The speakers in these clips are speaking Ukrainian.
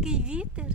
такий вітер.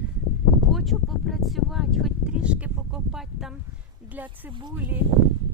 Хочу попрацювати, хоч трішки покопати там для цибулі.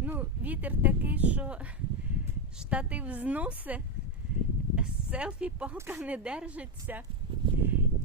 Ну, вітер такий, що штатив зносить, селфі палка не держиться.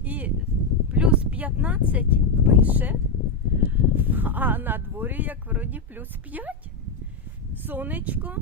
І плюс 15 пише, а на дворі, як вроді, плюс 5. Сонечко,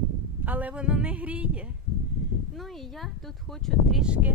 але воно не гріє. Ну і я тут хочу трішки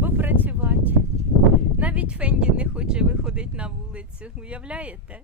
попрацювати. Навіть Фенді не хоче виходити на вулицю, уявляєте?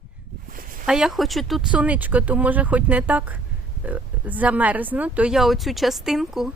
А я хочу тут сонечко, то може хоч не так е, замерзну, то я оцю частинку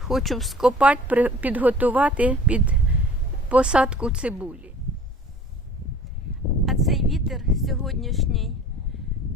хочу вскопати, підготувати під посадку цибулі. А цей вітер сьогоднішній,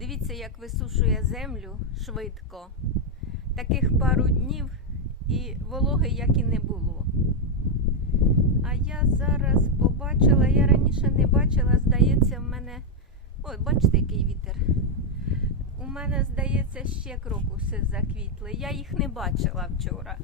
дивіться, як висушує землю швидко. Таких пару днів і вологи як і не було. А я зараз побачила, я раніше не бачила, здається, в мене. Ой, бачите, який вітер. У мене, здається, ще крокуси заквітли. Я їх не бачила вчора.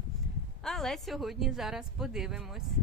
Але сьогодні зараз подивимось.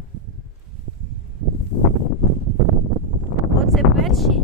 Оце перші,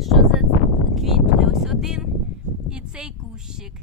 що заквітли. Ось один і цей кущик.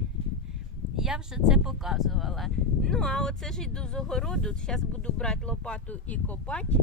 Я вже це показувала. Ну, а оце ж йду з огороду. Зараз буду брати лопату і копати.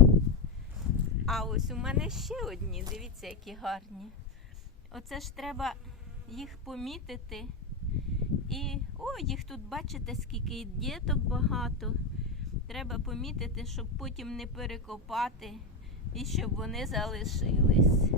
А ось у мене ще одні, дивіться, які гарні. Оце ж треба їх помітити. І о, їх тут бачите, скільки і діток багато. Треба помітити, щоб потім не перекопати і щоб вони залишились.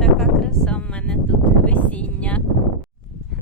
Така краса в мене тут весіння.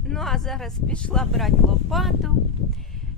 Ну, а зараз пішла брати лопату.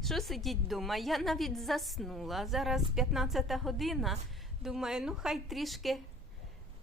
Що сидіть вдома? Я навіть заснула. Зараз 15 година. Думаю, ну хай трішки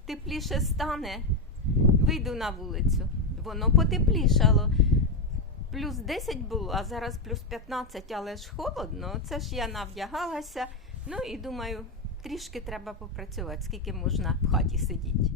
тепліше стане. Вийду на вулицю. Воно потеплішало. Плюс 10 було, а зараз плюс 15, але ж холодно. Це ж я навдягалася. Ну і думаю, трішки треба попрацювати, скільки можна в хаті сидіти.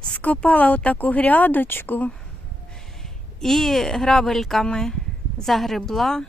Скопала отаку грядочку і грабельками загребла.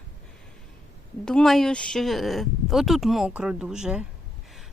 Думаю, що е, отут мокро дуже.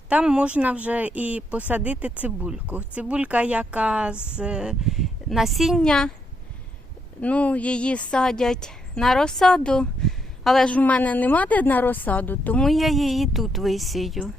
Там можна вже і посадити цибульку. Цибулька, яка з е, насіння, ну, її садять на розсаду, але ж в мене нема де на розсаду, тому я її тут висію.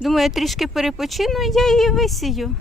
Думаю, трішки перепочину і я її висію.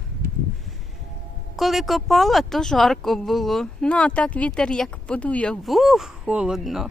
Коли копала, то жарко було. Ну, а так вітер як подує, вух, холодно.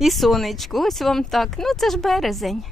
І сонечко, ось вам так. Ну, це ж березень.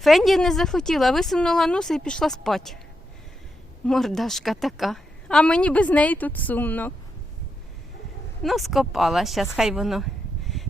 Фенді не захотіла, висунула носа і пішла спати. Мордашка така. А мені без неї тут сумно. Ну, скопала. Зараз хай воно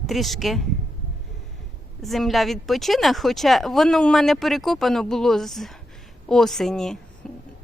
трішки земля відпочине, хоча воно в мене перекопано було з осені.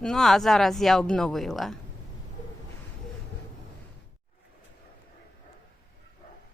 Ну, а зараз я обновила.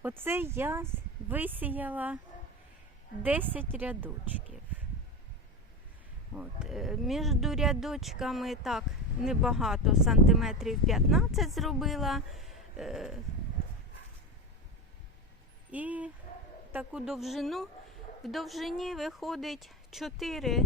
Оце я висіяла 10 рядочків. От, е, між рядочками так небагато, сантиметрів 15 зробила. Е, і таку довжину. В довжині виходить 4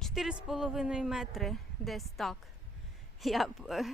4,5 метри десь так. Я е,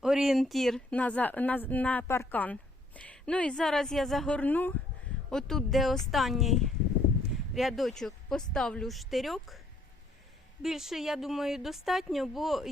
орієнтір на, на, на паркан. Ну і зараз я загорну, отут, де останній рядочок, поставлю штирьок. Більше, я думаю, достатньо, бо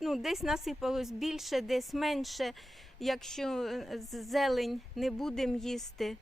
ну, десь насипалось більше, десь менше. Якщо е, зелень не будемо їсти,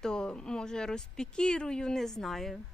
то може розпікірую, не знаю,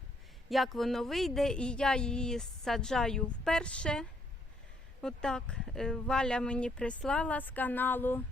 як воно вийде. І я її саджаю вперше. Отак. Е, Валя мені прислала з каналу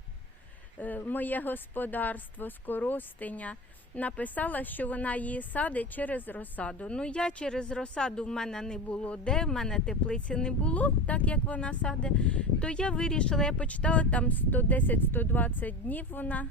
моє господарство з Коростеня. Написала, що вона її садить через розсаду. Ну, я через розсаду в мене не було де, в мене теплиці не було, так як вона садить. То я вирішила, я почитала, там 110-120 днів вона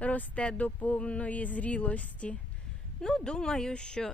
росте до повної зрілості. Ну, думаю, що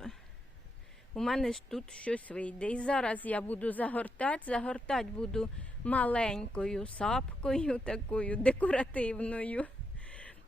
у мене ж тут щось вийде. І зараз я буду загортати, загортати буду маленькою сапкою, такою декоративною,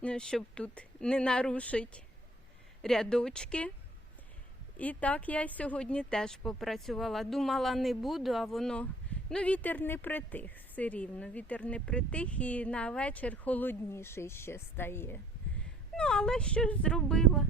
ну, щоб тут не нарушити рядочки. І так я сьогодні теж попрацювала. Думала, не буду, а воно. Ну, вітер не притих, все рівно. Вітер не притих і на вечір холодніший ще стає. Ну, але щось зробила.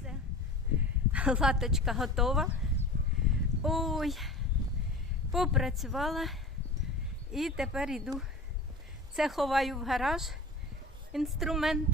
Все. Латочка готова. Ой, попрацювала і тепер йду. Це ховаю в гараж інструмент.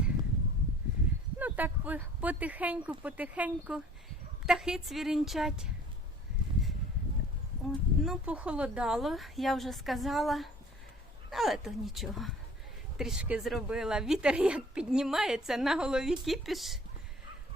Ну так потихеньку, потихеньку. Птахи цвірінчать. Ну, похолодало, я вже сказала, але то нічого. Трішки зробила. Вітер як піднімається, на голові кіпіш.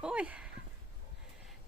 Ой,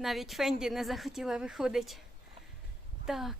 навіть Фенді не захотіла виходити. Так.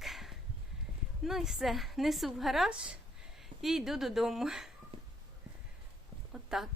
Ну і все. Несу в гараж і йду додому. Отак.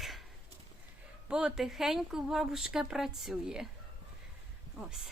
Потихеньку бабушка працює. Ось.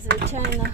Звичайно,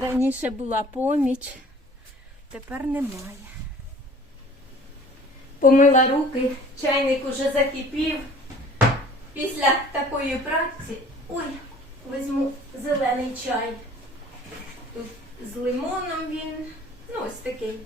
раніше була поміч, тепер немає. Помила руки, чайник уже закипів. Після такої праці. Ой, візьму зелений чай. Тут з лимоном він. Ну, ось такий.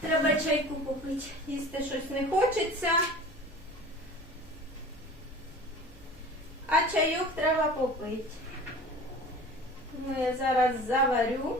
Треба чайку попити. Їсти щось не хочеться. А чайок треба попити. Тому я зараз заварю.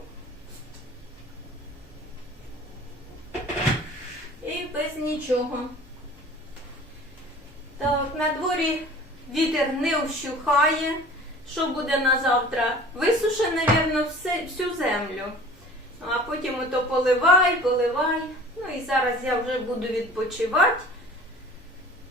І без нічого. Так, на дворі вітер не вщухає. Що буде на завтра? Висуше, мабуть, всю землю. А потім ото поливай, поливай. Ну і зараз я вже буду відпочивати.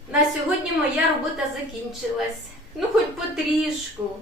На сьогодні моя робота закінчилась. Ну, хоч потрішку.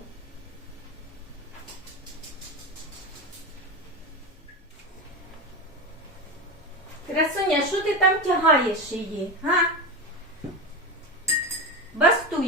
Красуня, що ти там тягаєш її? Га?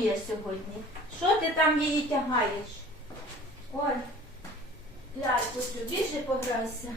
Бастує сьогодні. Що ти там її тягаєш? Ой, ляльку цю більше пограйся.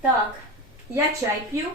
Так, я чай п'ю.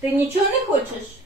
Ти нічого не хочеш?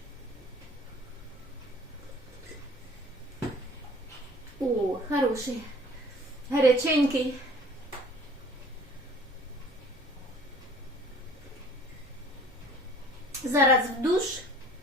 О, хороший. Гаряченький. Зараз в душ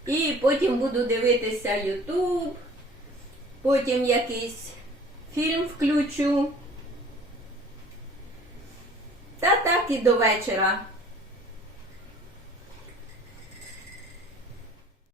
і потім буду дивитися Ютуб, потім якийсь фільм включу. Та так і до вечора.